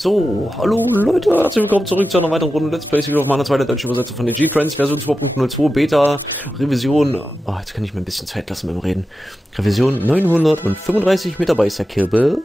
So, hallo Leute, herzlich willkommen zurück zu einer weiteren Runde Let's Play Secret of Mana, zweite deutsche Übersetzung von den G-Trends, Version 2.02, Beta, Revision, oh, jetzt kann ich mir ein bisschen Zeit lassen beim Reden, Revision 935, mit dabei ist der Kirbel.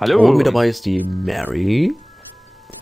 Hallo. Und mit dabei ist die Mary.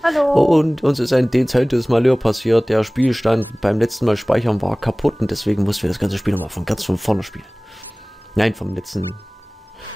Hallo. Und uns ist ein dezentes Malheur passiert, der Spielstand beim letzten Mal speichern war kaputt und deswegen mussten wir das ganze Spiel nochmal von ganz von vorne spielen. Nein, vom letzten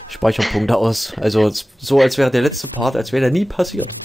Speicherpunkt aus. Also so, als wäre der letzte Part, als wäre der nie passiert.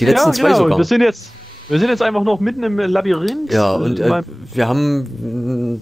Die letzten ja, zwei genau. sogar. Wir sind jetzt, wir sind jetzt einfach noch mitten im Labyrinth. Ja, und äh, wir haben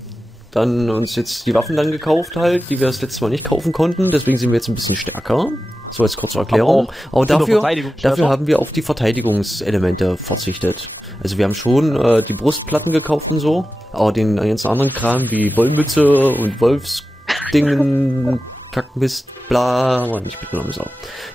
dann uns jetzt die Waffen dann gekauft halt, die wir das letzte Mal nicht kaufen konnten. Deswegen sind wir jetzt ein bisschen stärker. So als kurze Erklärung. auch Aber der dafür, dafür haben wir auf die Verteidigungselemente verzichtet. Also wir haben schon äh, die Brustplatten gekauft und so, aber den ganzen anderen Kram wie Wollmütze und Wolfsdingen, Kackmist, bla, haben wir nicht mitgenommen. So.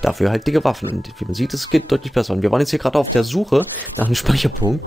Dafür halt dicke Waffen. Und wie man sieht, es geht deutlich besser. Und wir waren jetzt hier gerade auf der Suche nach einem Speicherpunkt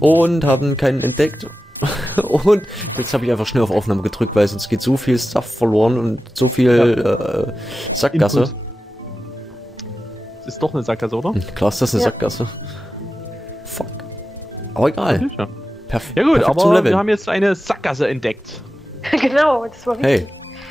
und haben keinen entdeckt. Und jetzt habe ich einfach schnell auf Aufnahme gedrückt, weil sonst geht so viel Stuff verloren und so viel äh, Sackgasse. Input. Das ist doch eine Sackgasse, oder? Hm, Klar ist das eine Ja. Sackgasse. Fuck. Aber egal. Ja, Perf ja gut, aber wir haben jetzt eine Sackgasse entdeckt. genau, das war Hey,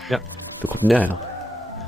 wichtig. Wo kommt denn der her?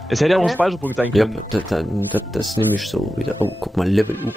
Es hätte ja auch ein? Speicherpunkt sein Ja, können. das, das, das nehme ich so wieder. Oh, guck mal, Level up.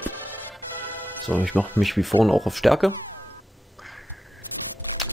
So, ich mache mich wie vorhin auch auf Stärke.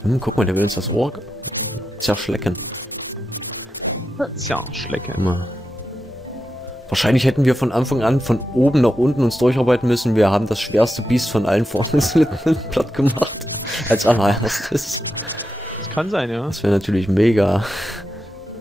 Hm, guck mal, der will uns das Ohr zerschlecken. Tja, Schlecke. Guck mal. Wahrscheinlich hätten wir von Anfang an von oben nach unten uns durcharbeiten müssen. Wir haben das schwerste Biest von allen vorne platt gemacht. Als allererstes. Das kann sein, ja. Das wäre natürlich mega.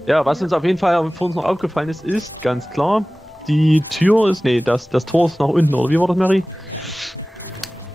Ja, was uns auf jeden Fall vor uns noch aufgefallen ist, ist ganz klar, die Tür ist, nee, das, das Tor ist nach unten, oder wie war das, Mary?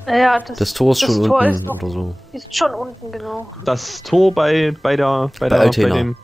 Ja, das, Das Tor ist das schon Tor unten ist noch, oder so. ist schon unten, genau. Das Tor bei, bei der, bei, Bei der, Altena. bei dem,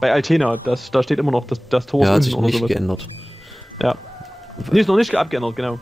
bei Altena, das, da steht immer noch, das, das Tor Ja, hat ist sich unten oder nicht sowas. geändert. Ja. Nee, ist noch nicht abgeändert, genau.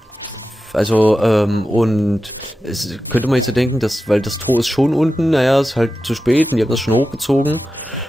Also, ähm, und es könnte man jetzt so denken, dass, weil das Tor ist schon unten, naja, ist halt zu spät und die haben das schon hochgezogen.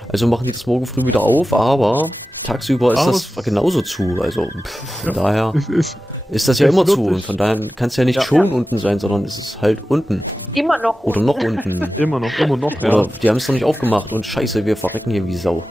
Also machen die das morgen früh wieder auf, aber tagsüber ist Aber das genauso zu. Also, pff, von daher Es ist, ist das ja immer zu. Und von daher kann es ja nicht Ja. schon unten sein, sondern es ist halt unten. Immer noch. Oder noch unten. immer noch, immer noch, ja. Oder die haben es noch nicht aufgemacht und scheiße, wir verrecken hier wie Sau.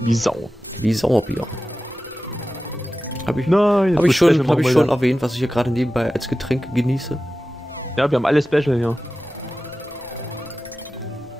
Wie Sau. Wie Sauerbier. Hab ich, Nein, hab ich schon, hab ich schon erwähnt, was ich hier gerade nebenbei als Getränk genieße? Ja, wir haben alle Special hier.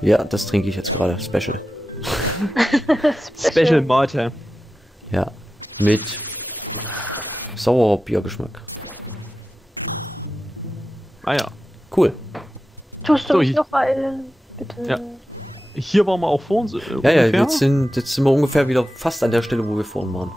Ja, das trinke ich jetzt gerade. Special. Special Mate. Ja. Mit Sauerbiergeschmack. Ah ja. Cool. Tust du So, mich ich- noch eilen? Bitte. Ja. Hier waren wir auch vor uns. Äh, Ja, ja, ungefähr, jetzt sind, jetzt sind wir ungefähr wieder fast an der Stelle, wo wir vorhin waren.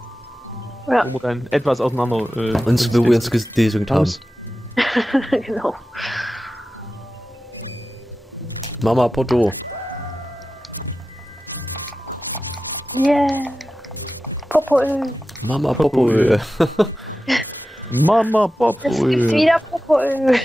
Ja, Wo wir dann etwas auseinander. Äh, Uns, wo wir uns gedesingt haben. Genau. Mama Potto. Yeah. Popoöl. Mama Popoöl. Popoöl. Mama Bob. Es gibt wieder Popoöl.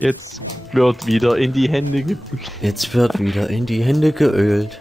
Jetzt wird wieder in die Hände ge Jetzt wird wieder in die Hände geölt.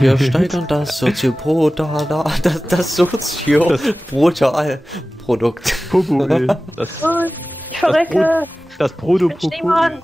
Wir steigern das Sozioprodukt, das, das Sozioprodukt. Popoöl. Das, Und ich verrecke. das Proto Ich bin Schneemann.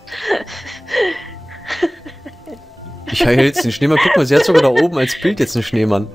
Ich heile jetzt den Schneemann. Guck mal, sie hat sogar da oben als Bild jetzt einen Schneemann.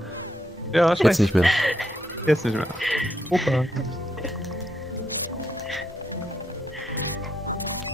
Ja, Jetzt scheiße. nicht mehr. Jetzt nicht mehr. Opa.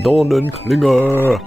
Dornenklinge.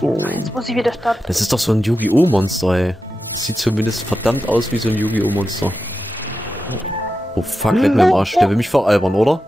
Oh. Jetzt muss ich wieder starten. Das ist doch so ein Yu-Gi-Oh! Monster, ey. Sieht zumindest verdammt aus wie so ein Yu-Gi-Oh! Monster. Oh fuck, leck mir am Arsch. Der will mich veralbern, oder?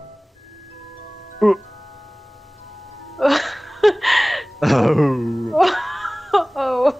Oh. Oh.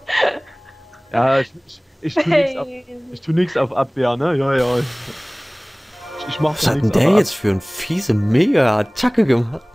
Ja, ich, ich, ich tu nichts auf, ich tu nix auf Abwehr, ne? Ja, ja. Ich, ich mach Was hat denn der jetzt für ein fiese Mega-Attacke gemacht?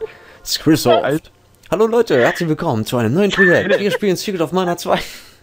Scrisoft. Alt. Hallo Leute, herzlich willkommen zu einem neuen Projekt. Wir spielen Secret of Mana 2.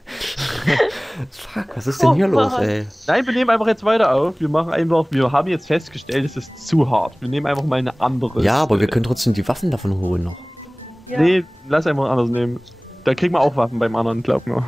Fuck, was ist denn hier Oh los, ey? Nein, wir nehmen einfach jetzt weiter auf. Wir machen einfach, wir haben jetzt festgestellt, es ist zu hart. Wir nehmen einfach mal eine andere. Ja, aber wir können trotzdem die Waffen davon holen noch. Ja. Nee, lass einfach anders nehmen. Da kriegen wir auch Waffen beim anderen, glaub mir.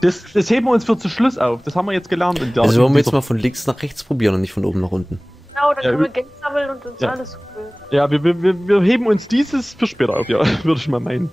Das, das heben wir uns für zu Schluss auf. Das haben wir jetzt gelernt. In der, Also wollen wir jetzt mal von links nach rechts probieren und nicht von oben nach unten. Genau, dann Ja, können wir Geld sammeln und uns Ja. alles holen. Ja, wir, wir, wir, wir heben uns dieses für später auf, ja, würde ich mal meinen.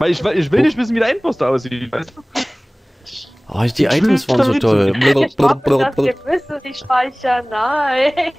Weil ich, ich will nicht wissen, wie der Endboss da aussieht, weißt du? Oh, die Ich Items waren so toll. Ich hoffe, dass wir müssen die speichern. Nein.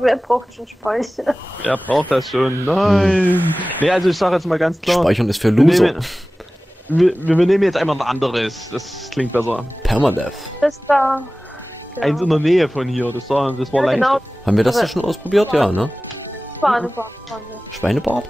Wer braucht schon Speicher? Er braucht das schon. Nein. Nee, also ich sage jetzt mal ganz klar. Speichern ist für wir, Loser. nehmen, wir, wir, wir nehmen jetzt einmal ein anderes. Das klingt besser. Permadeath. Das da. Genau. Eins in der Nähe von hier. Das war, das war ja, leicht. genau. Haben wir das ja schon ausprobiert? Ja, ne? Badwanne. Schweinebart?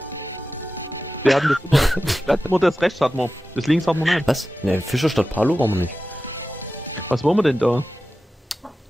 Wir hatten das immer, wir hatten immer das rechts hatten wir. Das links hatten wir nicht. Was? Ne, Fischer statt Palo waren wir nicht. Was wollen wir denn da?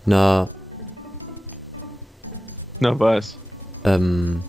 Na, Na was? ähm.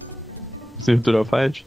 Sind wir da falsch?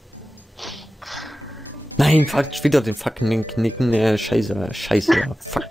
Nein, fuck, wieder den fucking Knicken. Äh, scheiße, scheiße. fuck,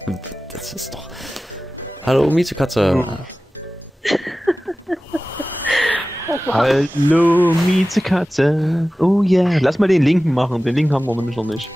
das ist doch. Hallo, Miezekatze. Hallo, Miezekatze. Oh yeah. Lass mal den linken machen. Den linken haben wir nämlich noch nicht.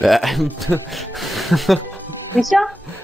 Äh, Sicher?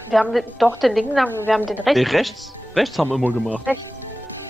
Wir haben den, doch den linken, haben- wir haben den rechten. rechts? Rechts haben wir immer gemacht. Rechts.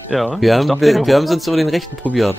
Ja. wir, haben, dachte, wir, den- wir haben sonst über den rechten probiert.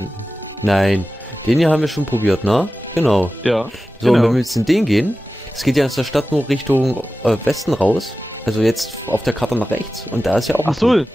Nein, den hier haben wir schon probiert, ne? Genau. Ja. So, und Genau. wenn wir jetzt in den gehen, es geht ja aus der Stadt nur Richtung äh, Westen raus. Also jetzt auf der Karte nach rechts. Und da ist ja auch Ach so. Punkt.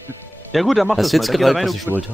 Ja gut, dann mach Hast das du jetzt mal. Gerade, was ich wollte?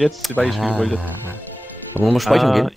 Jetzt weiß ich, Ah. wollte. Wollen wir nochmal speichern Ah, gehen?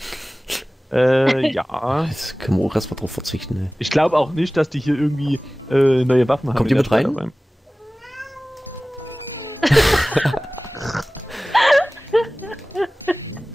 Äh, ja. Jetzt können wir auch erstmal drauf verzichten, ey. Ich glaube auch nicht, dass die hier irgendwie äh, neue Waffen haben. Kommt ihr mit rein?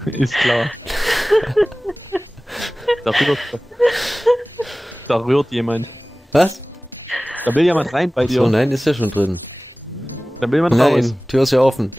Ist klar. da, rührt, da rührt jemand. Was? Da will jemand rein bei dir. So, nein, ist ja schon drin. Da will jemand raus. Nein, Tür ist ja offen.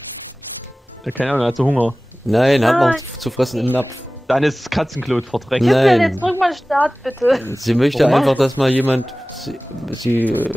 Ja, keine Ahnung, er hat so Hunger. Nein, hat Nein. noch zu fressen im Napf. Dann ist Katzenklo verdreckt. Nein. Christian, jetzt drück mal Start, bitte. Sie möchte Warum? einfach, dass mal jemand sie, sie äh,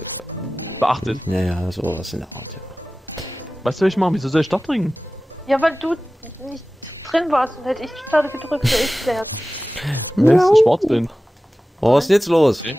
Beachtet. naja, sowas in der Art, ja. Was soll ich machen? Wieso soll ich Start trinken? Ja, weil du nicht drin warst und hätte ich Start gedrückt, wäre ich leer. Ne, ist schwarz drin. Oh, was ist denn jetzt los? Okay.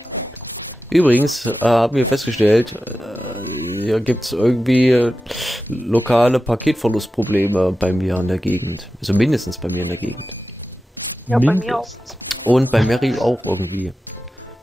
Übrigens äh, haben wir festgestellt, äh, hier gibt's irgendwie äh, lokale Paketverlustprobleme bei mir in der Gegend. Also mindestens bei mir in der Gegend. Ja, bei mir auch. Mindestens. Und bei Mary auch irgendwie.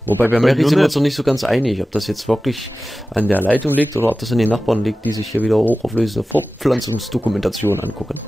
Wobei bei Mary mir sind wir uns noch nicht so ganz einig, ob das jetzt wirklich an der Leitung liegt oder ob das an den Nachbarn liegt, die sich hier wieder hochauflösende Fortpflanzungsdokumentation angucken.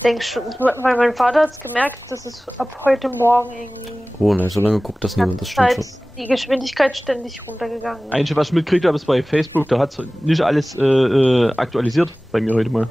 Ich denke schon, weil mein Vater hat es gemerkt, dass es ab heute Morgen irgendwie Oh nein, so lange guckt das niemand, das stimmt schon. Die Geschwindigkeit ständig runtergegangen ist. Einzige, was ich mitgekriegt habe, ist bei Facebook, da hat nicht alles äh, äh, aktualisiert bei mir heute mal.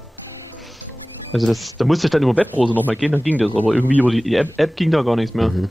Also das, da musste ich dann über Webbrowser nochmal gehen, dann ging das, aber irgendwie über die App, App ging da gar nichts mehr. Mhm.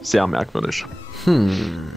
Sehr merkwürdig. Hm,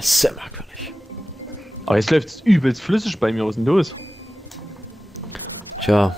sehr merkwürdig. Aber jetzt läuft es übelst flüssig bei mir, was ist denn los? Tja,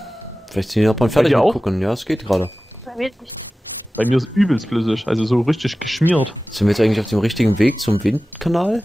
vielleicht sind die Nachbarn fertig dir mit auch? gucken. Ja, es geht gerade. Bei mir nicht. Bei mir ist übelst flüssig, also so richtig geschmiert. Sind wir jetzt eigentlich auf dem richtigen Weg zum Windkanal?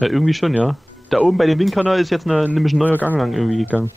Ja, irgendwie schon, ja. Da oben bei dem Windkanal ist jetzt eine, nämlich ein neuer Gang lang irgendwie gegangen.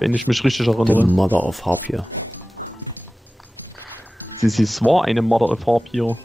Wenn ich mich richtig Der erinnere. Mother of Harp hier. Sie, sie, es war eine Mother of Harp hier.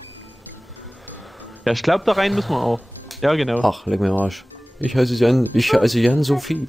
Ja, ich glaube, da rein müssen wir auch. Ja, genau. Ach, leck mir am Arsch. Ich heiße Jan, ich heiße Jan Sophie.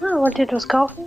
Ah, wollt ihr etwas kaufen?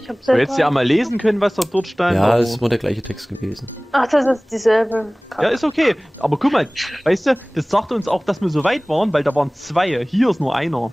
Ich hab Du selber. hättest ja mal lesen können, was da dort stand. Ja, aber- es ist immer der gleiche Text gewesen. Ach, das ist dieselbe. ja, ist okay. Aber guck mal, weißt du, das sagt uns auch, dass wir so weit waren, weil da waren zwei. Hier ist nur einer.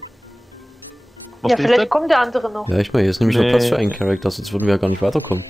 ja, Verstehst vielleicht du? kommt der andere noch. Ja, ich meine, hier ist nämlich noch Nee. Platz für einen Charakter, sonst würden wir ja gar nicht weiterkommen.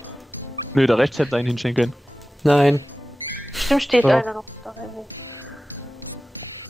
Nö, da rechts hätte einen hinstellen können. Nein. Stimmt, steht Ja. einer noch da irgendwo.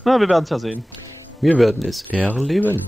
Na, wir werden es ja sehen. Wir werden es erleben.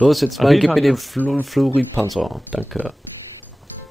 Los, jetzt mal, gib mir den ja. Flu Fluoridpanzer. Danke.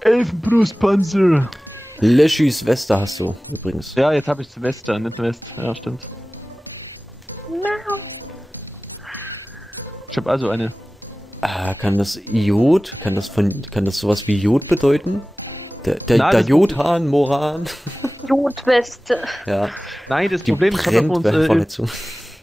Elfenbrustpanzer. Leschis Weste hast du, übrigens. Ja, jetzt habe ich Silvester, nicht West. Ja, stimmt. Miau. Ich habe also eine. Ah, kann das Iod, kann das von, kann das sowas wie Jod bedeuten? Der, der, Na, der Jodhahn, Moran. Jodweste. ja, Nein, das die Problem ist, ich habe ja, vor uns, äh,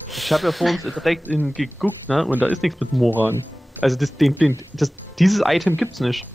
ich hab ja vor uns direkt in, geguckt, ne? Und da ist nichts mit Moran. Also das, den, den, das, dieses Item gibt's nicht.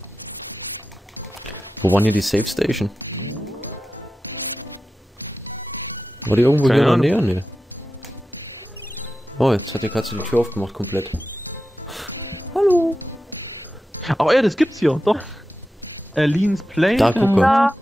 Wo waren hier die Safe Station? War die irgendwo Keine hier in der. Nähe? Nee. Oh, jetzt hat die Katze die Tür aufgemacht komplett. Aber ja, das gibt's hier, doch. Aleen's Play. Da, guck mal. Ja,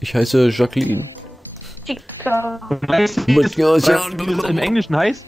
Ich heiße Jacqueline. Chica. Weißt du, wie das, Ja, ja. du, wie das im Englischen heißt?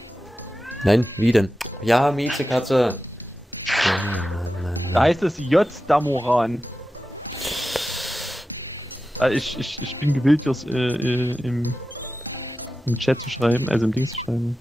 Nein, wie denn? Ja, Mann, Mann, Da heißt es J. Damoran. Äh, Ich, ich, ich bin gewillt, das äh, äh, im, im Chat zu schreiben, also im Ding zu schreiben.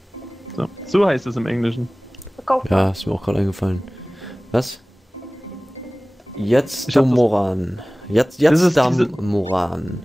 So, so heißt es im Englischen. Ja, ist mir auch gerade eingefallen. Was? Jetzt Moran. Jetzt, Das jetzt ist diese- Moran.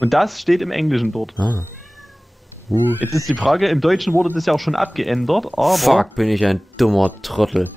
Und das steht im Englischen dort. Ah. Uh. Jetzt ist die Frage, im Deutschen wurde das ja auch schon abgeändert, aber... Fuck, bin ich ein dummer Trottel.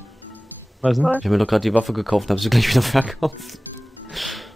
Was denn? Was? Ich habe mir doch gerade die Waffe gekauft und habe sie gleich wieder verkauft.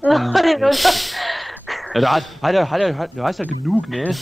Nein, oder? Ja, da hat, hat, er, hat, er, hat, du hast ja genug, ne?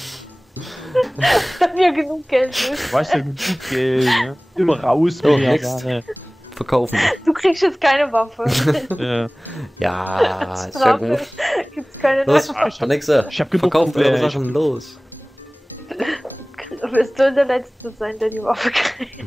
Haben wir genug Geld. Ne? Du hast ja genug Geld, ne? Immer raus Oh, der next. Sache. Verkaufen. Du kriegst jetzt keine Waffe. Ja. Ja, ist ja gut. Gibt's keine Los, neue Waffe. der nächste. Ich hab genug Verkauft eure Kohle, ich- Sachen, los. Wirst du der Letzte sein, der die Waffe kriegt.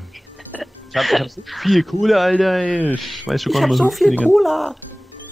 Ich hab, ich hab so viel Kohle, Alter, ey. Ich weiß schon Ich gar habe nicht so mehr, viel Cola.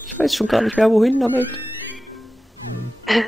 Ich weiß schon gar nicht mehr, wohin damit.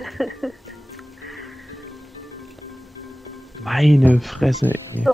Meine Fresse, ey.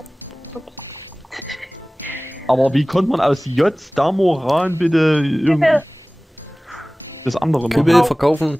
Aber wie konnte man aus J. Damoran bitte irgendwie das andere Kübel machen? verkaufen.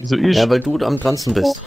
Wieso ich? Ja, weil du am dransten bist.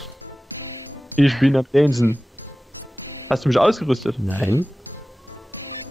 Ich bin am Dancen. Hast du mich ausgerüstet? Nein,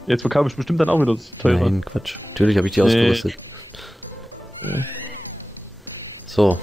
Jetzt verkaufe ich bestimmt dann auch wieder das teure. nein, Quatsch. Natürlich habe ich die Nee. ausgerüstet. So,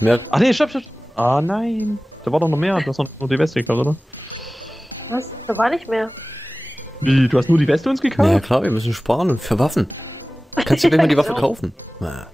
mehr. Ach nee, stopp, stopp. stopp. Ah nein. Da war doch noch mehr. Du hast noch nur die Weste gekauft, oder? Was? Da war nicht mehr. Wie, du hast nur die Weste uns gekauft? ja, klar, wir müssen sparen und für Waffen. Kannst du gleich mal die Waffe Genau. kaufen? Na,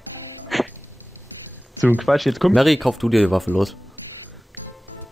So ein Quatsch, jetzt kommt. Mary, kauf du dir die Waffe, los.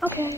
Okay.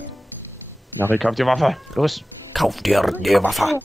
Mary, kauf die Waffe. Los. Kauf dir die Waffe.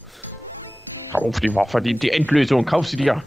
Kauf die Waffe, die, die Endlösung. Kauf sie dir.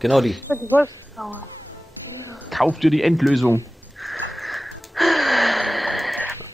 Genau die. Die. Kauf dir die Endlösung.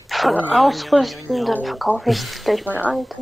Voll ausrüsten, dann verkaufe ich gleich meine alte.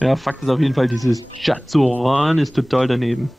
Ja, Fakt ist auf jeden Fall, dieses Jazoran ist total daneben.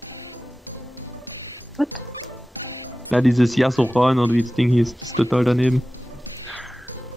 Was? Ja, dieses Yasoran oder wie das Ding hieß, das ist total daneben.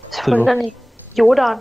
Das ist voll daneben. Jodan.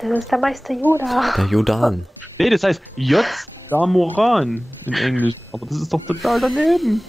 Das ist der Meister Yoda. Der Jodan. Nee, das heißt J. Damoran im Englisch. Aber das ist doch total daneben.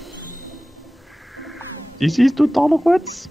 Das ist totaler Rotz.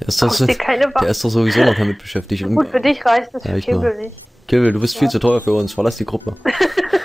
Der ist, doch, der ist doch sowieso noch damit beschäftigt. Und, Gut, für dich reicht es, Ja, für. Kibbel nicht. Kibbel, du bist viel zu teuer für uns. Verlass die Gruppe.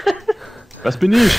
Was bin ich?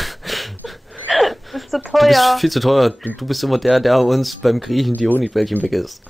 Du bist zu Du bist teuer. viel zu teuer. Du, du bist immer der, der uns beim Griechen die Honigbällchen weg ist.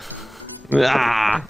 Ah.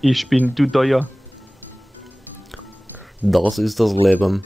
Ich bin du teuer. Das ist das Leben.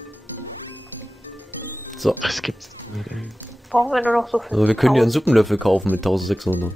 So, Was gibt's? Brauchen wir nur noch so viel. also wir können dir einen Suppenlöffel kaufen mit 1600.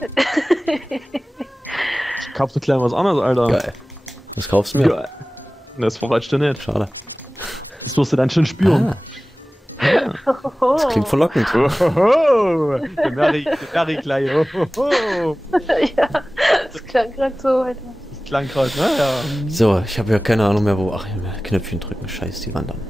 Ich kauf so klein was anderes, Alter. Geil. Was kaufst du mir? Ja. Das verratst du nicht. Schade. Das wirst du dann schon spüren. Ah, Oh, das klingt verlockend. Ohoho, der Mary, der Mary gleich. Ohoho. ja, das klang gerade so. Alter. Gerade, ne? Ja. So, ich habe ja keine Ahnung mehr, wo. Ach, Knöpfchen drücken. Scheiß, die wandern.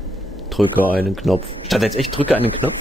Drücke einen Knopf. Statt jetzt echt drücke einen Knopf?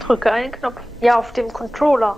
Drücke einen Knopf. Ja, auf dem Controller.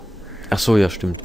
Ach so, ja, stimmt.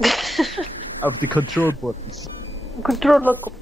Auf die Control Buttons. Controller Knopf.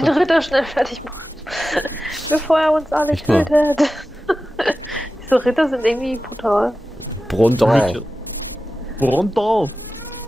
Den Ritter schnell fertig machen. Bevor er uns alle tötet. Diese Ritter sind irgendwie brutal. Brutal. Runter.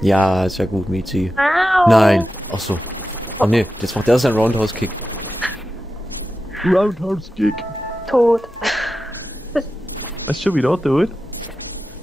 Ja, ist ja gut, Mizi. Au. Nein. Ach so. Oh nee, jetzt macht er seinen Roundhouse-Kick. Roundhouse Kick. Tot. Was schon wieder, dude?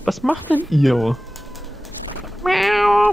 Was macht denn ihr?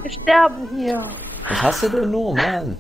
Wir sterben hier. Was hast du denn nur, Mann?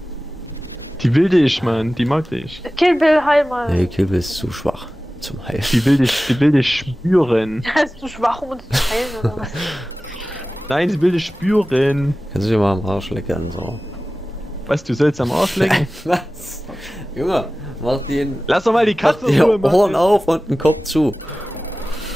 Die wilde ich, Mann. Die mag ich. Kill Bill, heil mal. Nee, Kill ist zu schwach zum Heilen. Die will dich, die will dich spüren. Bist du schwach, um uns zu heilen oder was? Nein, sie will dich spüren. Kannst du dir mal am Arsch leckern, so. Was, du sollst am Arsch lecken? Was? Junge, mach den. Lass doch mal die Mach Katze die in Ruhe. Ohren auf und den Kopf zu.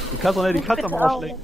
Du kannst doch nicht die Katze am Arsch lecken.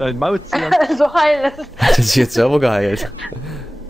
Dein Maut ziehen. Also heil. Hat er sich jetzt selber geheilt.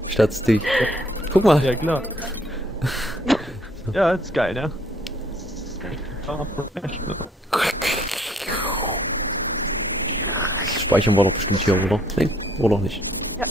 Statt dich. Guck mal. Ja, klar. ja, das ist geil, ne? Speichern war doch bestimmt hier, oder? Nein, oder nicht? Ja.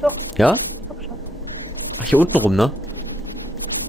Doch. Ja? Komm schon. Ach, hier unten rum, ne?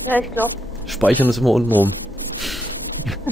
Ja, ich glaube. Speichern ist immer unten rum.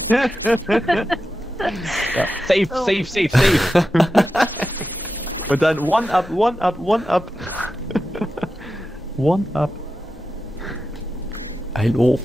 Ja. Safe, Oh. safe, safe, safe. Und dann one up, one up, one up. one up. Ein Ohr.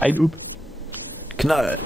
Ein Up. Knall.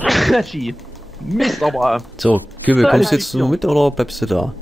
Knatschi. Mist aber. So, Kibbel, So, kommst du jetzt nur mit oder bleibst du da?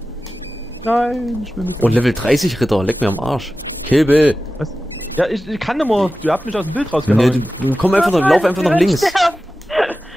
Nein, ich will mit. Und Level 30 Ritter, leck mir am Arsch. Kill Was? Ja, ich, ich kann nicht mehr. Du habt mich aus dem Bild Nee, rausgehauen. du, du komm einfach, noch, lauf einfach nach links.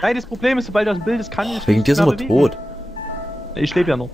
Nein, das Problem ist, sobald du aus dem Bild ist, kann ich Wegen dir sind wir bewegen. tot. Ich lebe ja noch.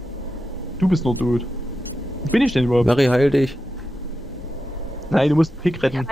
Du bist noch tot. Wo bin ich denn überhaupt? Mary, heil dich. Nein, du musst Pick retten.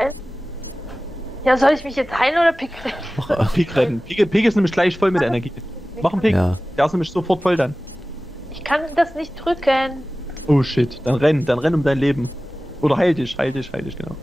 Ja, soll ich mich jetzt heilen oder pick retten? Pick retten. Pick, Pick ist nämlich gleich voll mit Energie. Mach einen Pick. Ja. Der ist nämlich sofort voll dann. Ich kann das nicht drücken. Oh shit. Dann renn, dann renn um dein Leben. Oder heil dich, heil dich, heil dich, genau.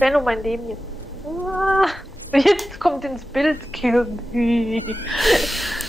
Renn um mein Leben jetzt. Ah, Jetzt kommt ins Bild Kill.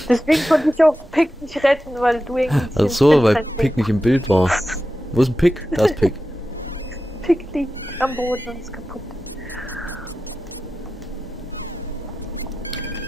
Deswegen konnte ich auch Pick nicht retten, weil du irgendwie. Ach so, weil Pick nicht im Bild war. Wo ist ein Pick? Da ist Pick. Pick liegt am Boden und ist kaputt.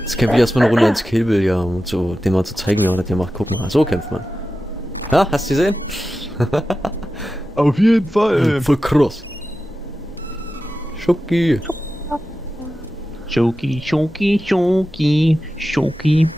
Jetzt kämpfe ich erstmal eine Runde ins Killbill, ja, um zu, dem mal zu zeigen, wie man das hier macht. Guck mal, so kämpft man. Ja, hast du gesehen? Auf jeden Fall. Voll krass. Schoki. Schoki, Schoki, Schoki, Schoki.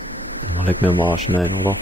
Oh, leck mir am Arsch, nein, oder?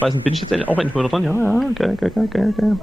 Weiß nicht, bin ich jetzt auch endlich wieder dran? Ja, ja, geil, geil, geil, geil, geil.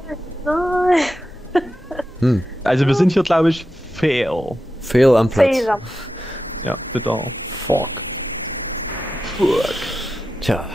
Hm, Also wir sind hier, glaube ich, fair. Fail am Platz. Fehler. Ja, bitte. Fuck. Fuck. Tja.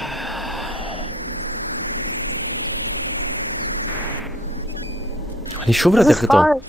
Oh, Nicht schon wieder der Ritter. falsch.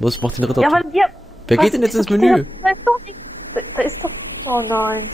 Los, mach den Ritter. Ja, weil wir. Wer Was? geht denn jetzt ins Menü? Da ist doch nichts. Da, da ist doch. Oh nein.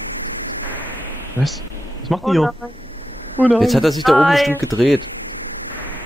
Was? Was macht Oh ihr hier? nein. Oh nein. Jetzt hat er sich da oben Nein. bestimmt gedreht.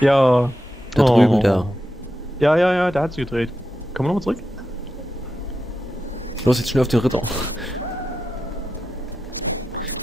Ja. Da Oh. drüben, der. Ja, ja, ja, da hat sie gedreht. Kommen wir nochmal zurück? Los, jetzt schnell auf den Ritter.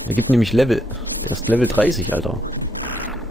Der gibt nämlich Level. Der ist Level 30, Alter.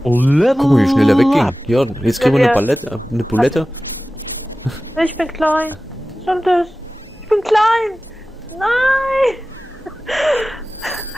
Oh, Level. Guck mal, wie schnell er wegging. Ja, jetzt kriegen wir eine. Palette, äh, eine Bulette. Ich bin klein. Soll das? Ich bin klein. Nein.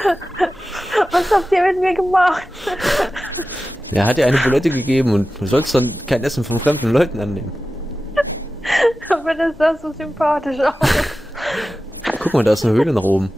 Was habt ihr mit mir gemacht? Der hat dir eine Bulette gegeben und du sollst dann kein Essen von fremden Leuten annehmen. Aber das sah so sympathisch aus. Guck mal, da ist eine Höhle nach oben.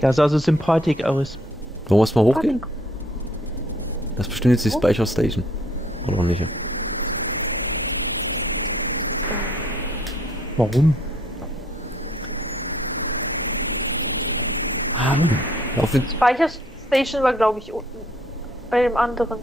Der sah so sympathisch aus. Wollen wir es mal hochgehen? Das ist bestimmt jetzt die Speicher Station. Oder auch nicht? Warum? Ah, Mann. Lauf in... Speicherstation war, glaube ich, unten. Bei dem anderen.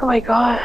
Oh egal.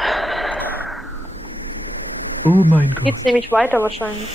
Oh mein Gott. Geht's nämlich weiter wahrscheinlich.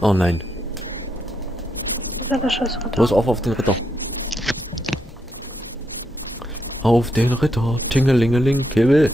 Oh nein. Oder der scheiß Ritter. Los, auf auf den Ritter. Auf den Ritter. Tingelingeling, Kibbel.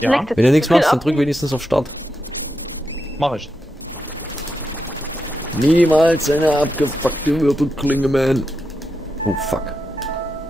Ja, Wenn du nichts machst, dann drück wenigstens auf Start. mach ich. Niemals eine abgefuckte Wirbelklinge, man. Oh, fuck.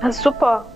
Ja, super.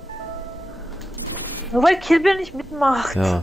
Nur weil Kill Bill nicht mitmacht. Ja.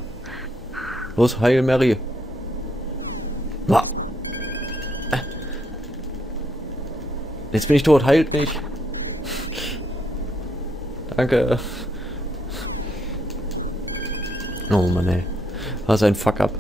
Los, heil Mary. Na. Jetzt bin ich tot, heilt nicht. Danke. Oh Mann, ey. Was ein Fuck-up.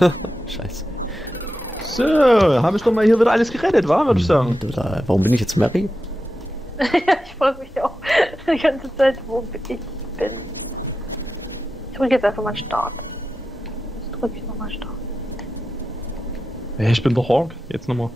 Scheiße. So, habe ich doch mal hier wieder alles gerettet, wa? Würde ich sagen. Total. Warum bin ich jetzt Mary? ja, ich frage mich auch die ganze Zeit, wo ich bin. Ich drücke jetzt einfach mal Start. Jetzt drücke ich nochmal Start. Hey, ich bin der Hawk. Jetzt nochmal.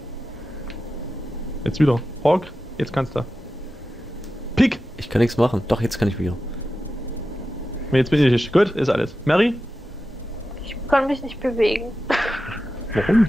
Jetzt wieder. Hawk, jetzt kannst du. Pick! Ich kann nichts machen. Doch, jetzt kann ich wieder. Jetzt bin ich. Gut, ist alles. Mary? Ich kann mich nicht bewegen. Warum?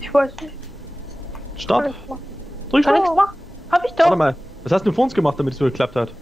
Ich weiß nicht. Kann Start. ich machen. Drück Kann ich Start. machen? Hab ich Warte doch. mal. Was hast du vor uns gemacht, damit es so geklappt hat?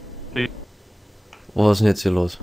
Oh, was ist denn jetzt hier los?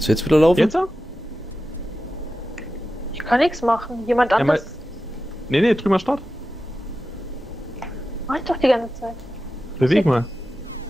Kannst du jetzt wieder laufen? Jetzt? Ich kann nichts machen. Jemand Ja, mal- anderes Nee, nee, drück mal Start. macht doch die ganze Zeit. Beweg mal.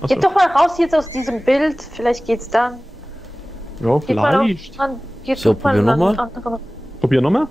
Achso. Geht doch mal raus jetzt aus diesem Bild. Vielleicht geht's dann. Ja, Geht mal vielleicht. an, geht So, doch mal probier noch an mal. anderen. Probier nochmal.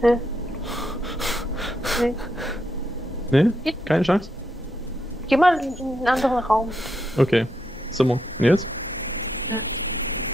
Nee. Nee? Geht- Keine Chance? Geh mal in einen anderen Raum. Okay. Wir. Und jetzt?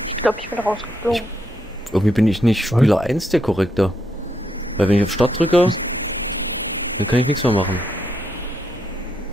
Ich glaube, ich bin rausgeflogen. Irgendwie bin ich nicht Spieler 1 der Korrektor. Weil wenn ich auf Start drücke, dann kann ich nichts mehr machen.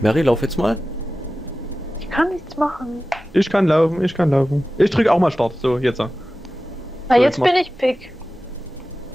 Mary, lauf jetzt mal. Ich kann nichts machen. Ich kann laufen, ich kann laufen. Ich drück auch mal Start. So, jetzt. Na, So, jetzt jetzt bin ich Pick.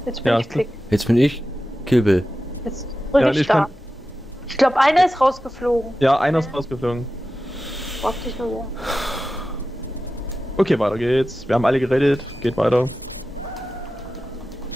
Jetzt bin Ja, ich Pick. Jetzt bin ich Kill Bill. Jetzt drücke Ja, ich ich da. kann- Ich glaube, einer ist rausgeflogen. Ja, einer ist rausgeflogen. Frag dich nur. Okay, weiter geht's. Wir haben alle geredet. Geht weiter.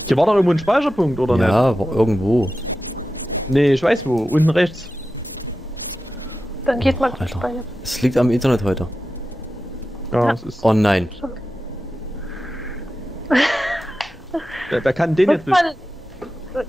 Hier war doch irgendwo ein Speicherpunkt, oder nicht? Ja, war irgendwo. Nee, ich weiß wo. Unten rechts. Dann geht mal Alter. Speicher. Es liegt am Internet heute. Ja, Ja. es ist. Oh nein. Wer, wer kann den jetzt mal.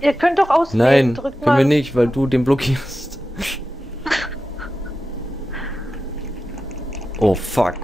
Ihr könnt doch auswählen. Nein, Drückt können mal. wir nicht, weil du den blockierst. Oh fuck.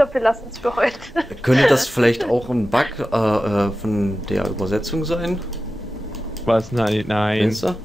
Glaube, wir lassen es für heute. Könnte das vielleicht auch ein Bug äh, äh, von der Übersetzung sein? Was? Nein, nein. Meinst du?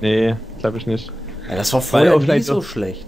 Nee, glaube ich nicht. Ja, das war vorher auch vielleicht so noch- schlecht.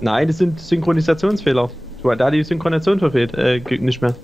Nein, das sind Synchronisationsfehler. Du, da die Synchronisation verfehlt. Äh, nicht mehr.